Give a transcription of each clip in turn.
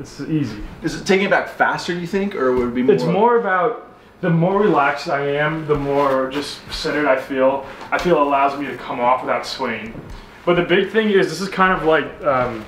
It's easy. Is it taking it back faster? You think, or would it be more? It's more about the more relaxed I am, the more just centered I feel. I feel it allows me to come off without swaying. But the big thing is, this is kind of like, um,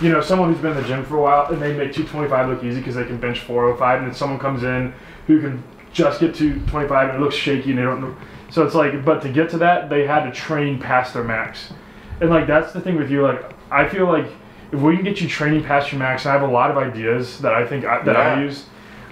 you know, someone who's been in the gym for a while and they make 225 look easy because they can bench 405, and then someone comes in who can just get to 25 and it looks shaky and they don't know. So it's like, but to get to that, they had to train past their max. And like, that's the thing with you. Like, I feel like if we can get you training past your max, and I have a lot of ideas that I think I, that I use.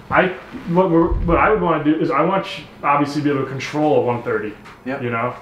I what, we're, what I would want to do is I want you obviously to be able to control a 130. Yeah. You know.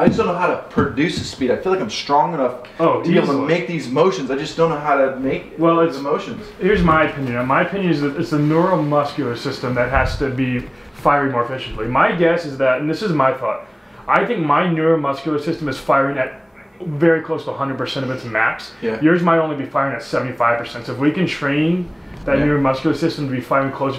I just don't know how to produce the speed. I feel like I'm strong enough Oh, to be able to make these motions. I just don't know how to make Well, these it's- emotions. Here's my opinion. My opinion is that it's the neuromuscular system that has to be firing more efficiently. My guess is that, and this is my thought, I think my neuromuscular system is firing at very close to 100% of its max. Yeah. Yours might only be firing at 75%. So if we can train that Yeah. neuromuscular system to be firing closer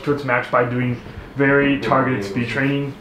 to its max by doing very targeted speed training,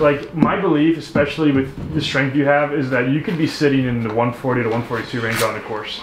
like my belief, especially with the strength you have, is that you could be sitting in the 140 to 142 range on the course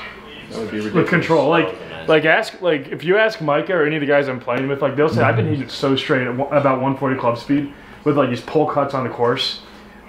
That would be ridiculous. with control. Like, like ask like if you ask Micah or any of the guys I'm playing with, like they'll say I've been hitting so straight at about 140 club speed with like these pull cuts on the course.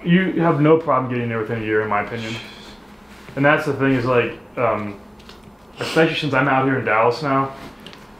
You have no problem getting there within a year, in my opinion. And that's the thing is like, um, especially since I'm out here in Dallas now.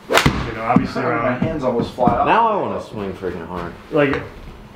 You know, obviously My around hands almost fly out. Now I want to swing freaking hard. like,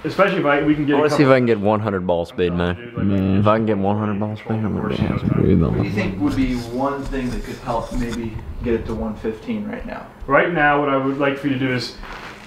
especially if I we can get. I a want to see if I can get 100 ball speed, man. Man, If I can get 100 ball speed, I'm gonna be happy. What do you think would be one thing that could help maybe get it to 115 right now? Right now, what I would like for you to do is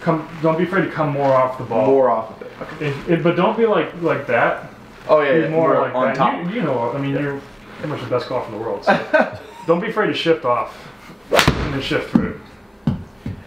come. Don't be afraid to come more off the ball. More off of it. Okay. It- it- but don't be like like that. Oh yeah, Be yeah, more, like on that. top. You, you know, I mean, you're pretty much the best golfer in the world. So don't be afraid to shift off and then shift through.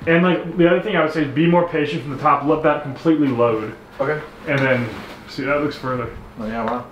And like the other thing I would say is be more patient from the top. Let that completely load, Okay. and then see that looks further. Oh yeah, wow.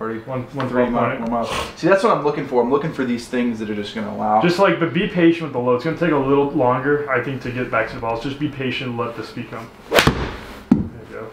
Already One one three three miles. point. miles. See, that's what I'm looking for. I'm looking for these things that are just gonna allow. Just like, but be patient with the load. It's gonna take a little longer, I think, to get back to the balls. Just be patient. Let the speed come. There you go.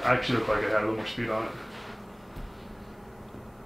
I actually looked like it had a little more speed on it.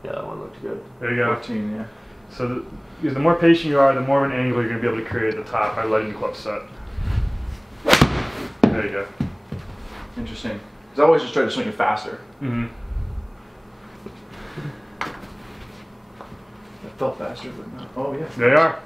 Yeah, that one looked good. There you go. 14, yeah. So the, because the more patient you are, the more of an angle you're going to be able to create at the top by letting the club set. There you go. Interesting. Because I always just try to swing it faster. Mm-hmm. It felt faster, but not. Oh yeah. There you are.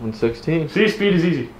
116. See, speed is easy.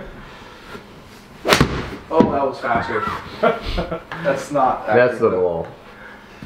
That was faster. That's not. That's the though. ball.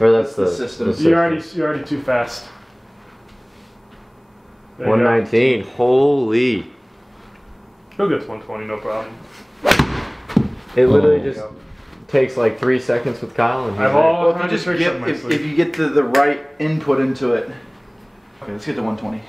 Or that's the the, system. You're already you're already too fast. There you go. 119. Holy. He'll get 120, no problem. It literally Oh. just takes like three seconds with Kyle and he's I've all- Well, if you just tricks get if, if you get the, the right input into it. Okay, let's get to 120.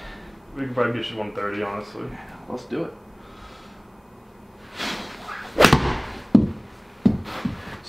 We can probably get you 130, honestly. Let's do it.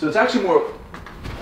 So it's actually more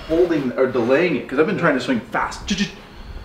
holding or delaying it because I've been trying to swing fast.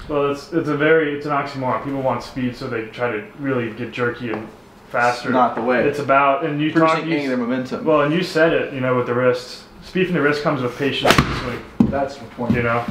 Well, it's it's a very it's an oxymoron. People want speed, so they try to really get jerky and faster. It's not the way. It's about and you talk. Producing You, angular momentum. well, and you said it. You know, with the wrists. Speed from the wrist comes with patience. in the that's my point. You know.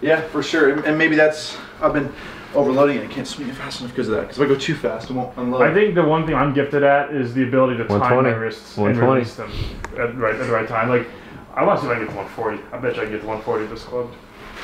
Yeah, for sure. And, and maybe that's I've been overloading it. I can't swing it fast enough because of that. Because if I go too fast, it won't unload. I think the one thing I'm gifted at is the ability to time my wrists and release them at, right, at the right time. Like, I want to see if I can get to 140. I bet you I can get to 140 this club.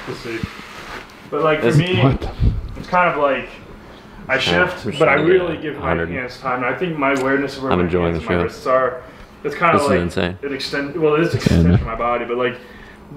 Let's see. But like for It's- me, it's kind of like I shift, I'm but I trying to get really give my hands time. And I think my awareness of where I'm my enjoying hands the and my show. wrists are, it's kind of This is like insane. it extend. Well, it is extension of my body, but like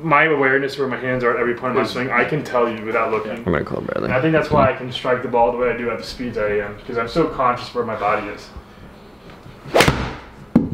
my awareness of where my hands are at every point of my swing, I can tell you without looking. I'm gonna call Bradley. And I think that's why I can strike the ball the way I do at the speeds I am, because I'm so conscious where my body is.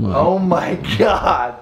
oh my god.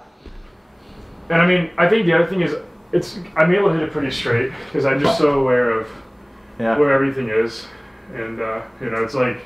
And I mean, I think the other thing is, it's I'm able to hit it pretty straight because I'm just so aware of Yeah. where everything is, and uh, you know, it's like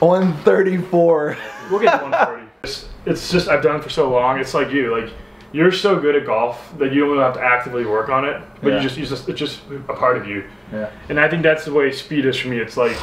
134. we'll get to 140. It's, it's just I've done it for so long. It's like you, like you're so good at golf that you don't have to actively work on it, but Yeah. you just you just it's just a part of you. Yeah. And I think that's the way speed is for me. It's like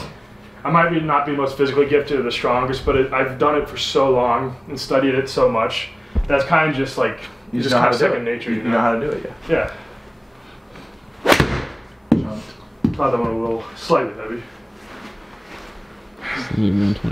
I might be not be the most physically gifted or the strongest, but it, I've done it for so long and studied it so much. That's kind of just like You just know kind of to do second it. nature. You, You, know how to do it, yeah. Yeah. John Thought that one a little slightly heavy.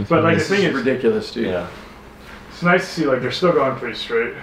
But like the This thing is is, ridiculous, dude. Yeah. it's nice to see like they're still going pretty straight.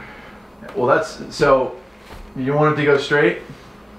Well, that's so. You want it to go straight?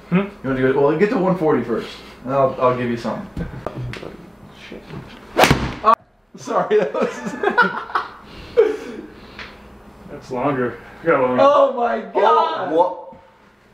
Hmm? You want to go? Well, get to 140 first, and I'll, I'll give you some. Oh, sorry, that was. That's longer. I got longer. oh my oh, god! what?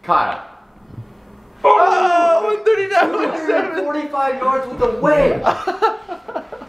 Kyle. Oh, 139.7. 45 yards with the wind.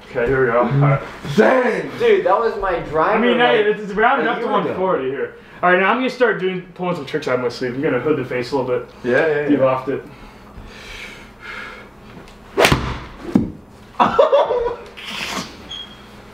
Okay, here we go. All right. Dang! Dude, that was my driver. I mean, hey, it's rounding a up to year ago. 140 here. All right, now I'm gonna start doing pulling some tricks out of my sleeve. I'm gonna hood the face a little bit. Yeah, yeah, Give yeah. off it.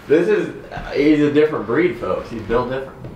This is, he's a different breed, folks. He's built different.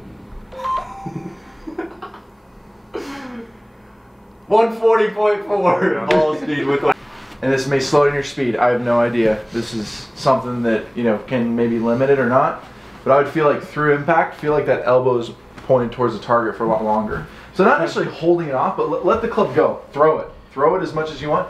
140.4 ball speed with the And this may slow down your speed. I have no idea. This is something that you know can maybe limit it or not. But I would feel like through impact, feel like that elbow is pointed towards the target for a lot longer. So not necessarily holding it off, but let, let the club go. Throw it. Throw it as much as you want,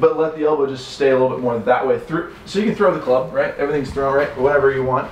but let the elbow just stay a little bit more that way through. So you can throw the club, right? Everything's thrown right, whatever you want.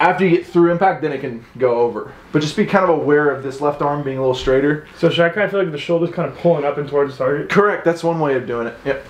After you get through impact, then it can go over. But just be kind of aware of this left arm being a little straighter. So should I kind of feel like the shoulder's kind of pulling up and towards the target? Correct. That's one way of doing it. Yep.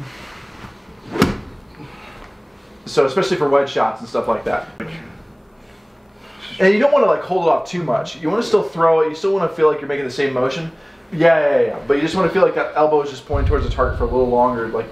So especially for wedge shots and stuff like that. And you don't want to like hold it off too much. You want to still throw it. You still want to feel like you're making the same motion. Yeah, yeah, yeah. But you just want to feel like that elbow is just pointing towards the target for a little longer, like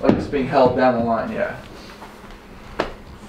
like it's being held down the line. Yeah.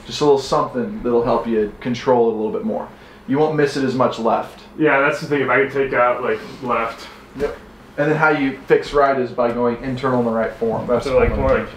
Just a little something that'll help you control it a little bit more. You won't miss it as much left. Yeah, that's the thing. If I could take out like left, Yep. And then how you fix right is by going internal in the right form. That's so like more like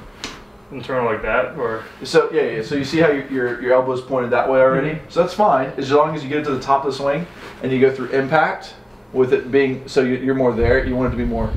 internal like that, or So yeah, yeah. So you see how your your, your elbow's pointed that way already. Mm-hmm. So that's fine as long as you get it to the top of the swing and you go through impact with it being so you, you're more there. You want it to be more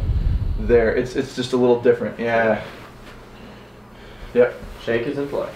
there. It's it's just a little different. Yeah. Yep. Shake is in play.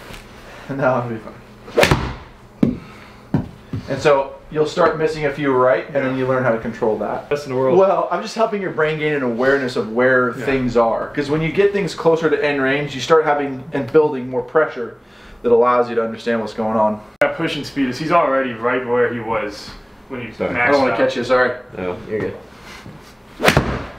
No, it'll be fine. And so you'll start missing a few right, and then you learn how to control that. best in the world. Well, I'm just helping your brain gain an awareness of where Yeah. things are. Because when you get things closer to end range, you start having and building more pressure that allows you to understand what's going on. that pushing speed is he's already right where he was when he Sorry. maxed I don't want to catch you, sorry. No, you're good.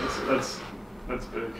That's, that's that's big.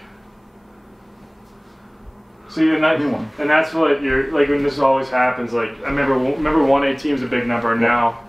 See, and that, New one. and that's what you're like when this always happens. Like I remember, remember one eighteen is a big number. Now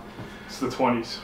it's the twenties.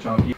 Chunky.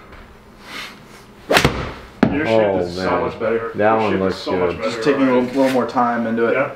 Your Oh, shift is so man. much better. That Your one looks so good. Much Just taking a little, little more time into it. Yeah.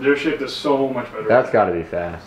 Your shift is so much better. That's got to be fast.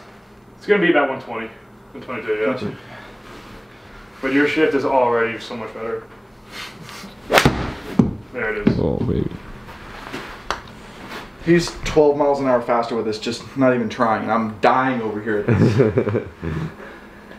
It's gonna be about 120, 122, yeah. But your shift is already so much better. There it is. Oh, baby. He's 12 miles an hour faster with this, just not even trying. And I'm dying over here. At.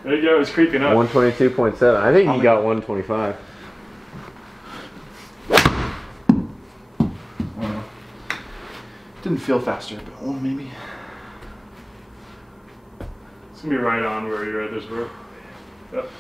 There you go. It's creeping up. 122.7. I think he got 125. Didn't feel faster, but oh, maybe. It's gonna be right on where you're at this, bro. Yep.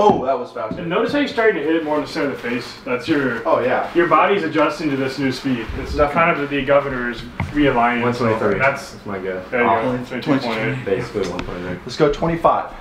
Oh, that was faster. And notice how you're starting to hit it more in the center of the face. That's your Oh yeah. your body's adjusting to this new speed. It's kind of the governor is realigning. 123. That's That's my guess. there you go. 22.8. Basically 123. Let's go 25.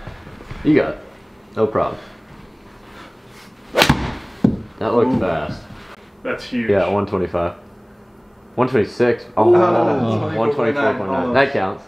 You got it. No problem. That looked Ooh. fast. That's huge. Yeah, 125. 126. Oh, Oh, 124.9. That counts.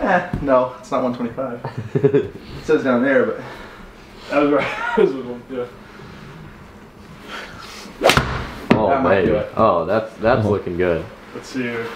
Eh, no, it's not 125. It says down there, but That was right. That was one, yeah. oh, That might baby. Oh, that's that's looking good. Let's see here.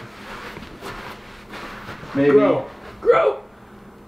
maybe. Grow. Grow.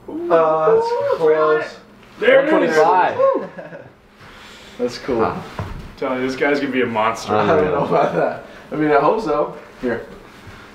Uh, that's close. There it is. 125. That's cool. Ah. telling you, this guy's gonna be a monster. I don't know about that. I mean, I hope so. Here,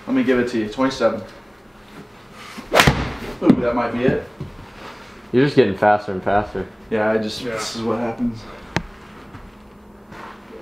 let me give it to you. 27. Ooh, that might be it. You're just getting faster and faster. Yeah, I just, Yeah. this is what happens.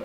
Uh,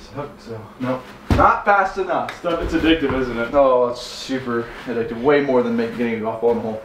so, so, no, not fast enough. Stuff. It's addictive, isn't it? Oh, it's super addictive. Way more than make, getting a golf ball in the hole.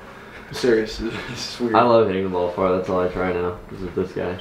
Serious. This is weird. I love hitting the ball far. That's all I try now. Because of this guy.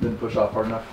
Didn't push off hard enough.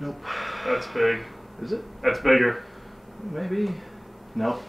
Nope. That's big. Is it? That's bigger. Maybe. Nope.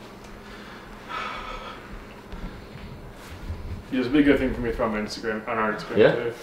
It's a big good thing for me to throw on my Instagram, on our Instagram Yeah. too.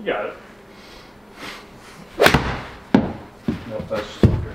You got it. Nope, that's just longer.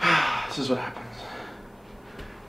this is what happens.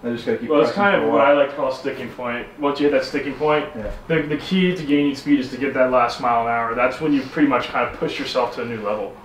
I just gotta keep Well, it's kind of what. I like to call a sticking point. Once you hit that sticking point, Yeah. the, the key to gaining speed is to get that last mile an hour. That's when you pretty much kind of push yourself to a new level.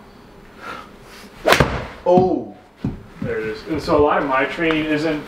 Oh! There it is. And so a lot of my training isn't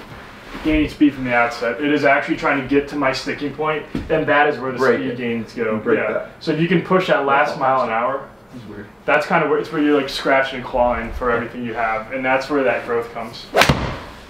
gaining speed from the outset. It is actually trying to get to my sticking point, and that is where the Break speed it. gains go. Break yeah. that. So if you can push that last mile an hour, This is weird. that's kind of where it's where you're like scratching and clawing for everything you have, and that's where that growth comes.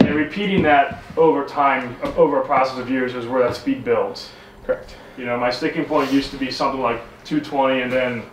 And repeating that over time, over a process of years, is where that speed builds. Correct. You know, my sticking point used to be something like 220, and then,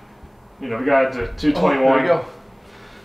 you know, we got it to Oh, 221. there we go.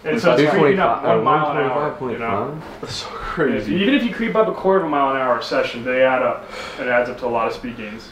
And so it's creeping up 225 one mile an hour. You know? That's so If- crazy. even if you creep up a quarter of a mile an hour session, they add up. It adds up to a lot of speed gains.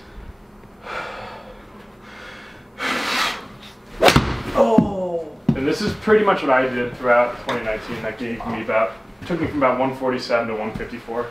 Oh! And this is pretty much what I did throughout 2019. That gave me about, took me from about 147 to 154.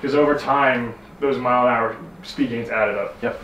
Because over time, those mile an hour speed gains added up. Yep.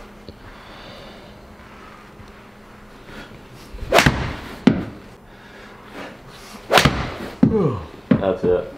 That's it.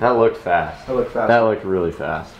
That looked fast. That looked fast. That looked really fast.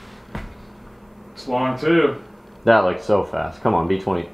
It's long too. That looked so fast. Come on, B20.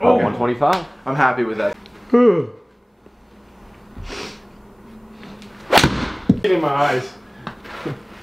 Oh, Oh, 125? I'm happy with that. Get in my eyes.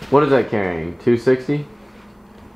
What is that carrying? 260?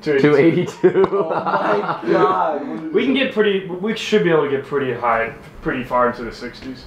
282. 282? God. We can get pretty, we should be able to get pretty high, pretty far into the 60s.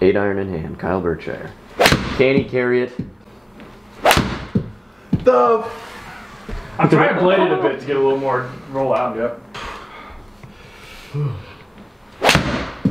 Eight iron in hand, Kyle Berkshire. Can he carry it? The. I'm trying to blade it a bit to get a little more roll out. Yep.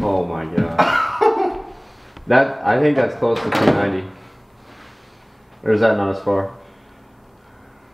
Oh my god. that I think that's close to 290. Or is that not as far?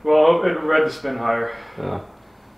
Well, it read the spin higher. Uh,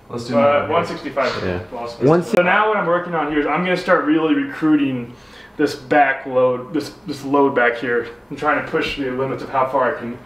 Let's do Uh, that. 165. Yeah. So now what I'm working on here is I'm gonna start really recruiting this back load, this this load back here. I'm trying to push the limits of how far I can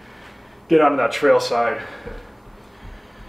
get onto that trail side.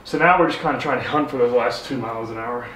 So now we're just kind of trying to hunt for those last two miles an hour.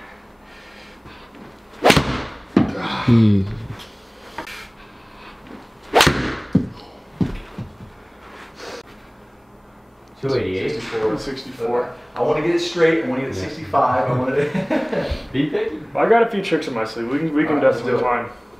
Two eighty-eight. 64. I want to get it straight. I want to get it 65. I want to. Be picky. I got a few tricks in my sleeve. We can we can All right, let's definitely do it.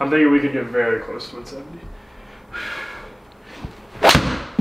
Climb. I'm thinking we could get very close to 170.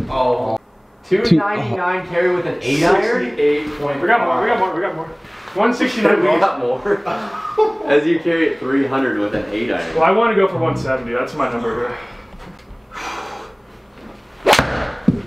oh. 299 carry with an 8 iron? 68.5. We got more. We got more. We got more. 169. We got more. As you carry it 300 with an 8 iron. Well, I want to go for 170. That's my number here.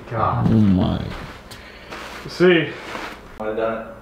God. Oh my. See. I have done it.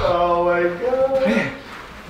Oh my god.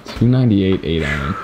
298 8 iron.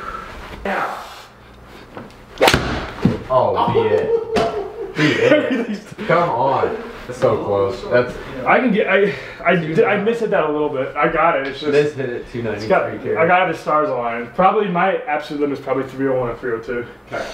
Oh, oh, be it. Be it. Come on. That's so close. That's I can get. I I did, I missed it that a little bit. I got it. It's just. this hit at it's 293 got, carry. I got the stars aligned. Probably my absolute limit is probably 301 and 302. Okay.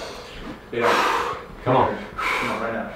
Yeah. Come on. Come on, right now.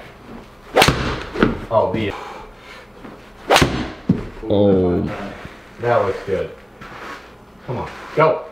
Oh, be it. Oh. That looks good. Come on. Go.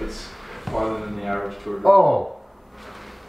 It's farther than the average tour. Oh.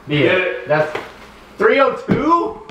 Be Get it. That's 302?